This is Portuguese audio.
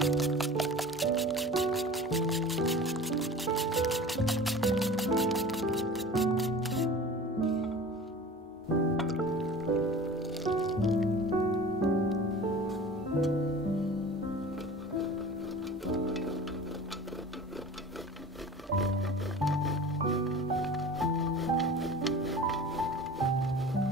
Thank